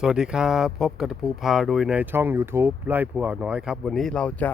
สวัสดีครับ พบกับตะภูพาโดยในช่อง YouTube ไล่ภูอ่าวน้อยครับ วันนี้เราจะ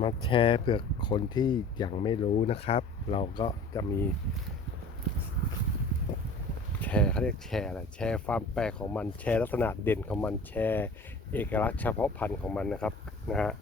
มาแชร์เผื่อคนที่ยังไม่รู้นะครับ เราก็จะมี แชร์เขาเรียกแชร์อะไรแชร์ความแปลกของมันแชร์ลักษณะเด่นของมันแชร์ เอกลักษณ์เฉพาะพันธุ์ของมันนะครับนะฮะ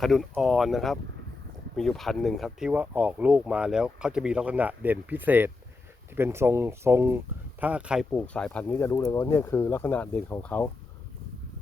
ขนุนอ่อนนะครับ มีอยู่พันธุ์หนึ่งครับที่ว่าออกลูกมาแล้วเขาจะมีลักษณะเด่นพิเศษ ที่เป็นทรงทรง ถ้าใครปลูกสายพันธุ์นี้จะรู้เลยว่าเนี่ยคือลักษณะเด่นของเขา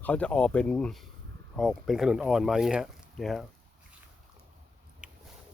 เขาจะออกเป็นออกเป็นขนุนอ่อนมานี้ฮะเนี่ยฮะ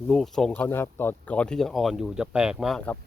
รูปทรงเขานะครับ ตอนก่อนที่ยังอ่อนอยู่จะแปลกมากครับ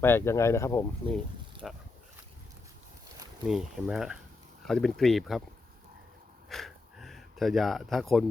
แปลกยังไงนะครับ ผมนี่นี่เห็นไหมฮะเขาจะเป็นกรีบครับถ้าอย่าถ้าคน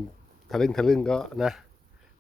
ทะลึ่งทะลึ่งก็นะ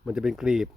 มันจะเป็นกรีบ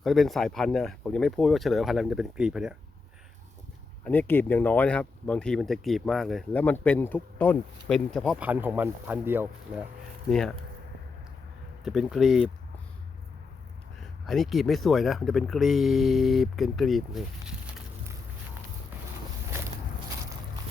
เขาจะเป็นสายพันธุ์นะผมยังไม่พูดว่าเฉลยพันธุ์อะไรมันจะเป็นกรีบอันเนี้ย อันนี้กรีบอย่างน้อยนะครับ บางทีมันจะกรีบมากเลย แล้วมันเป็นทุกต้นเป็นเฉพาะพันธุ์ของมันพันธุ์เดียวนะนี่ฮะจะเป็นกรีบ อันนี้กรีบไม่สวยนะ มันจะเป็นกรีบเป็นกรีบนี่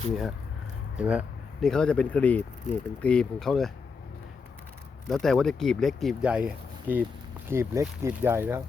นี่ฮะเห็นไหมฮะนี่เขาจะเป็นกรีบนี่เป็นกรีบของเขาเลย แล้วแต่ว่าจะกรีบเล็กกรีบใหญ่กรีบกรีบเล็กกรีบใหญ่นะครับ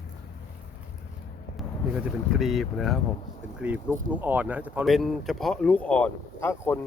นี่ก็จะเป็นกรีบนะครับผมเป็นกรีบลูกลูกอ่อนนะเฉพาะเป็นเฉพาะลูกอ่อน ถ้าคน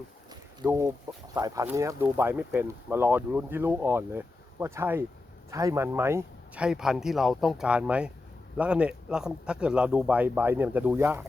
ดูสายพันธุ์นี้ครับดูใบไม่เป็นมารอดูรุ่นที่ลูกอ่อนเลย ว่าใช่ใช่มันไหมใช่พันธุ์ที่เราต้องการไหมแล้วเนี่ยแล้วถ้าเกิดเราดูใบใบเนี่ยมันจะดูยาก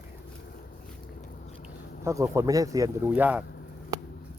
ถ้าเกิดคนไม่ใช่เซียนจะดูยาก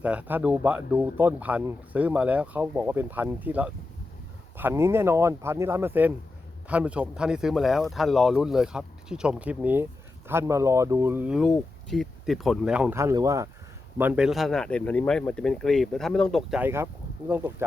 แต่ถ้าดูดูต้นพันธุ์ซื้อมาแล้วเขาบอกว่าเป็นพันธุ์ที่เราพันธุ์นี้แน่นอน พันธุ์นี้ร้านเปอร์เซ็นต์ ท่านผู้ชม ท่านที่ซื้อมาแล้ว ท่านรอรุ่นเลยครับ ที่ชมคลิปนี้ ท่านมารอดูลูกที่ติดผลแล้วของท่านเลยว่า มันเป็นลักษณะเด่นตัวนี้ไหมมันจะเป็นกรีบแต่ท่านไม่ต้องตกใจครับไม่ต้องตกใจ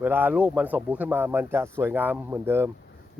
เวลาลูกมันสมบูรณ์ขึ้นมา มันจะสวยงามเหมือนเดิม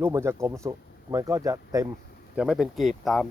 ลูกมันจะกลมสุมันก็จะเต็มจะไม่เป็นกรีบตาม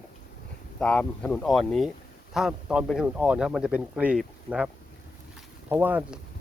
ตามขนุนอ่อนนี้ ถ้าตอนเป็นขนุนอ่อนครับมันจะเป็นกรีบนะครับ เพราะว่า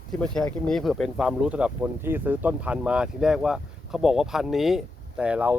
ที่มาแชร์คลิปนี้เผื่อเป็นความรู้สำหรับคนที่ซื้อต้นพันธุ์มาทีแรกว่าเขาบอกว่าพันธุ์นี้ แต่เรา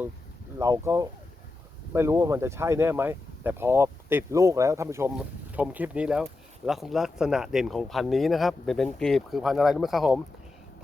เราก็ไม่รู้ว่ามันจะใช่แน่ไหม แต่พอติดลูกแล้วท่านผู้ชมชมคลิปนี้แล้วลักลักษณะเด่นของพันธุ์นี้นะครับ เป็นเป็นกรีบคือพันธุ์อะไรรู้ไหมครับผม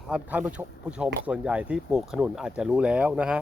ท่านท่านผู้ชมผู้ชมส่วนใหญ่ที่ปลูกขนุนอาจจะรู้แล้วนะฮะ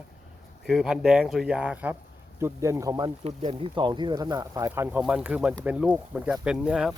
คือพันธุ์แดงสุริยาครับ จุดเด่นของมันจุดเด่นที่สองที่ลักษณะสายพันธุ์ของมันคือมันจะเป็นลูกมันจะเป็นเนี่ยครับ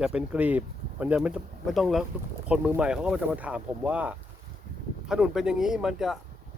จะเป็นกรีบ มันจะไม่ต้องไม่ต้องแล้วคนมือใหม่เขาก็จะมาถามผมว่าขนุนเป็นอย่างนี้มันจะ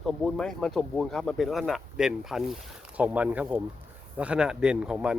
สมบูรณ์ไหมมันสมบูรณ์ครับ มันเป็นลักษณะเด่นพันธุ์ของมันครับผม ลักษณะเด่นของมัน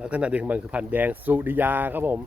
ลักษณะเด่นของมันคือพันธุ์แดงสุริยาครับผม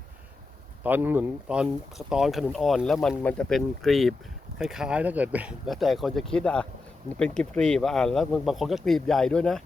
ตอนหนุนตอนตอนขนุนอ่อนแล้วมันมันจะเป็นกรีบคล้ายๆ ถ้าเกิดเป็นแล้วแต่คนจะคิดอะมันเป็นกรีบกรีบอะแล้วบางคนก็กรีบใหญ่ด้วยนะ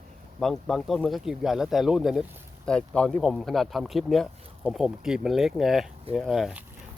บางบางต้นมันก็กรีบใหญ่แล้วแต่รุ่นแต่เนี้ยแต่ตอนที่ผมขนาดทำคลิปเนี้ยผมผมกรีบมันเล็กไงเนี่ยอ่า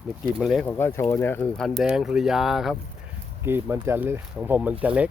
นี่กรีบมันเล็กผมก็โชว์เนี่ยคือพันธุ์แดงสุริยาครับ กีบมันจะของผมมันจะเล็ก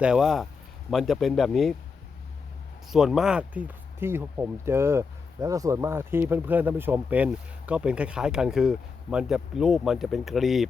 แต่ว่ามันจะเป็นแบบนี้ส่วนมากที่ที่ผมเจอ แล้วก็ส่วนมากที่เพื่อนๆท่านผู้ชมเป็น ก็เป็นคล้าย ๆ กันคือ มันจะรูปมันจะเป็นกรีบ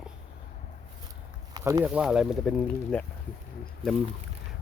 เขาเรียกว่าอะไรมันจะเป็นเนี่ย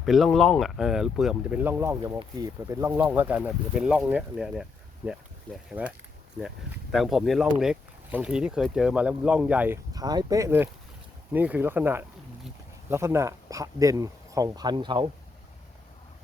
เป็นร่องๆอะเออเปลือกมันจะเป็นร่องๆอย่ามองกรีบเป็นร่องๆแล้วกันนะจะเป็นร่องเนี้ยเนี่ยเนี่ยเนี่ยเนี่ยเห็นไหมเนี่ยแต่ของผมเนี่ยร่องเล็ก บางทีที่เคยเจอมาแล้วร่องใหญ่คล้ายเป๊ะเลย นี่คือลักษณะลักษณะพะเด่นของพันธุ์เขา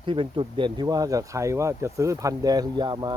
ที่เป็นจุดเด่นที่ว่ากับใครว่าจะซื้อพันธุ์แดงสุริยามา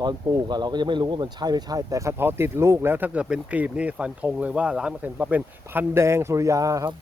ตอนปลูกอะเราก็ยังไม่รู้ว่ามันใช่ไม่ใช่ แต่พอติดลูกแล้วถ้าเกิดเป็นกรีบนี่ฟันธงเลยว่าร้านมาเซ็นว่าเป็นพันธุ์แดงสุริยาครับ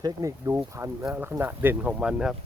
เทคนิคดูพันธุ์นะลักษณะเด่นของมันนะครับ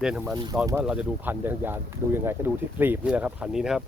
เด่นของมันตอนว่าเราจะดูพันธุ์แดงสุริยาดูยังไงก็ดูที่กรีบนี่นะครับพันธุ์นี้นะครับ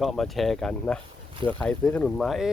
ก็มาแชร์กันนะเผื่อใครซื้อขนุนมาเอ๊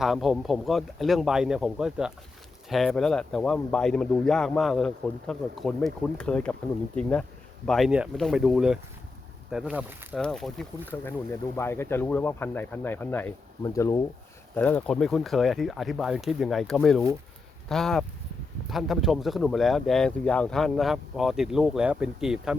ถามผมผมก็เรื่องใบเนี่ยผมก็จะ แชร์ไปแล้วแหละ แต่ว่าใบเนี่ยมันดูยากมากเลยคนถ้าเกิดคนไม่คุ้นเคยกับขนุนจริงๆนะใบเนี่ยไม่ต้องไปดูเลย แต่ถ้าแต่ถ้าคนที่คุ้นเคยขนุนเนี่ยดูใบก็จะรู้แล้วว่าพันไหนพันไหนพันไหนมันจะรู้ แต่ถ้าเกิดคนไม่คุ้นเคยอธิอธิบายเป็นคลิปยังไงก็ไม่รู้ ถ้าท่านท่านผู้ชมซื้อขนุนมาแล้ว แดงสุยาของท่านนะครับ พอติดลูกแล้วเป็นกีบท่าน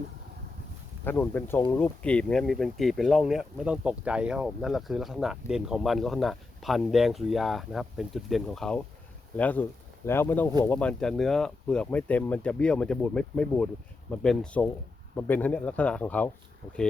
ขนุนเป็นทรงรูปกีบเนี่ยมีเป็นกีบเป็นร่องเนี้ยไม่ต้องตกใจครับผมนั่นแหละคือลักษณะเด่นของมันลักษณะพันธุ์แดงสุริยานะครับเป็นจุดเด่นของเขา แล้วสุด แล้วไม่ต้องห่วงว่ามันจะเนื้อเปลือกไม่เต็มมันจะเบี้ยวมันจะบูดไม่ไม่บูดมันเป็นทรงมันเป็นเนี่ยลักษณะของเขาโอเค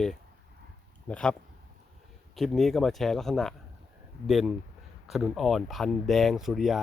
นะครับ คลิปนี้ก็มาแชร์ลักษณะเด่นขนุนอ่อนพันแดงสุริยา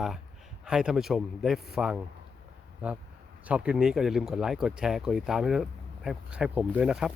ให้ท่านผู้ชมได้ฟังนะครับชอบคลิปนี้ก็อย่าลืมกดไลค์กดแชร์กดติดตามให้ให้ให้ผมด้วยนะครับ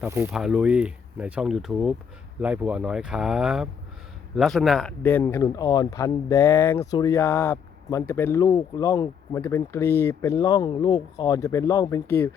ตาภูพาลุยในช่อง YouTube ไล่ผัวน้อยครับ ลักษณะเด่นขนุนอ่อนพันแดงสุริยา มันจะเป็นลูกล่อง มันจะเป็นกรีบเป็นล่องลูกอ่อนจะเป็นล่องเป็นกรีบ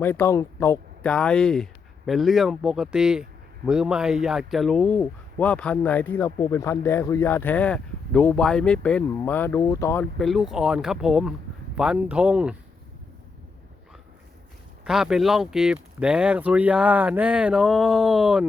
ไม่ต้องตกใจ เป็นเรื่องปกติ มือใหม่อยากจะรู้ว่าพันธุ์ไหนที่เราปลูกเป็นพันธุ์แดงสุริยาแท้ ดูใบไม่เป็นมาดูตอนเป็นลูกอ่อนครับผม ฟันธงถ้าเป็นล่องกรีบแดงสุริยาแน่นอน